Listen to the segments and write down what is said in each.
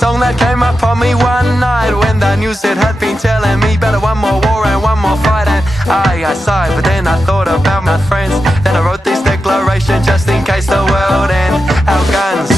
song that came upon me one night when the news it had been telling me better one more war and one more fight. And I, I sighed, but then I thought about my friends. Then I wrote this declaration just in case the world end. Our guns,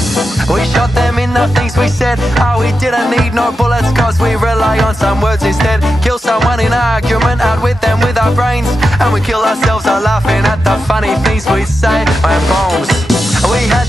we shot them in the things we said. Oh, we didn't need no bullets cause we rely on some words instead. Kill someone in argument, out with them with our brains. And we kill ourselves are laughing at the funny things we say. And bones.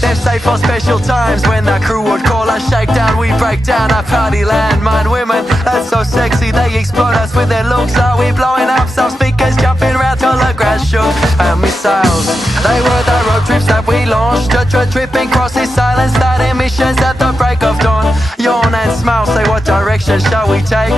Had safe for special times when the crew would call us shakedown. We break down our party landmine women. That's so sexy, they explode us with their looks. Are we blowing up some speakers, jumping around till the grass shook? Our missiles, they were the road trips that we launched. Tra tripping crosses, silence, starting missions at the break of dawn. Yawn and smile, say what direction shall we take?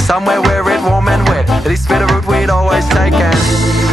Somewhere where it warm and wet. This bit of route we'd always taken.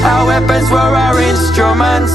Our weapons were our instruments,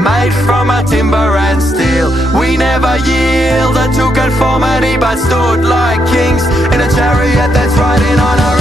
made from a timber and steel. We never yielded to conformity, but stood like kings in a chariot that's riding on a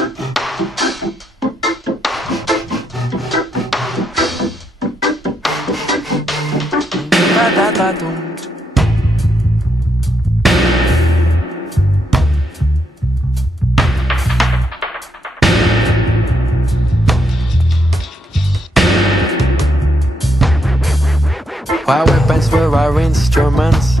Our weapons were our instruments,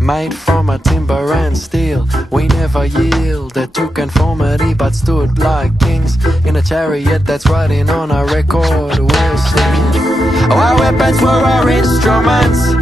made from a timber and steel. We never yielded to conformity, but stood like kings in a chariot that's riding on a record wheel. Singing. Our weapons were our instruments,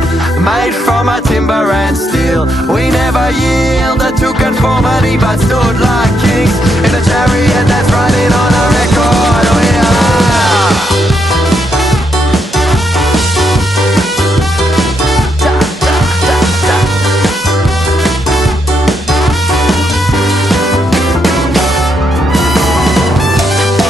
conformity, but stood like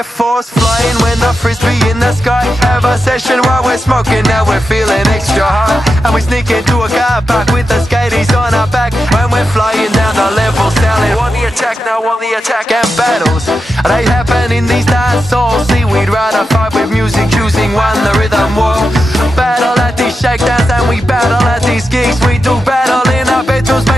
Air Force flying, when the frisbee in the sky. Have a session while we're smoking, now we're feeling extra high. And we sneak into a car park with the skaties on our back. When we're flying down the level, sounding On the attack, now on the attack And battles, they happen in these dance halls See, we'd rather fight with music, choosing one, the rhythm war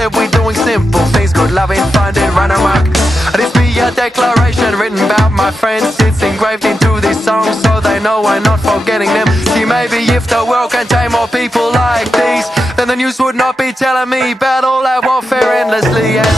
Instead we're doing simple things. Good loving, finding, run amok. This be a declaration written about my friends It's engraved into this song so they know I'm not forgetting them. See, maybe if the world contained more people like these Then the news would not be telling me about all that warfare endlessly. And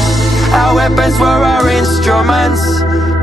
our weapons were our instruments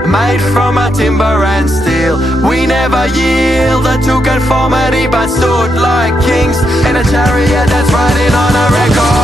Made from a timber and steel. We never yielded to conformity But stood like kings In a chariot that's riding on a record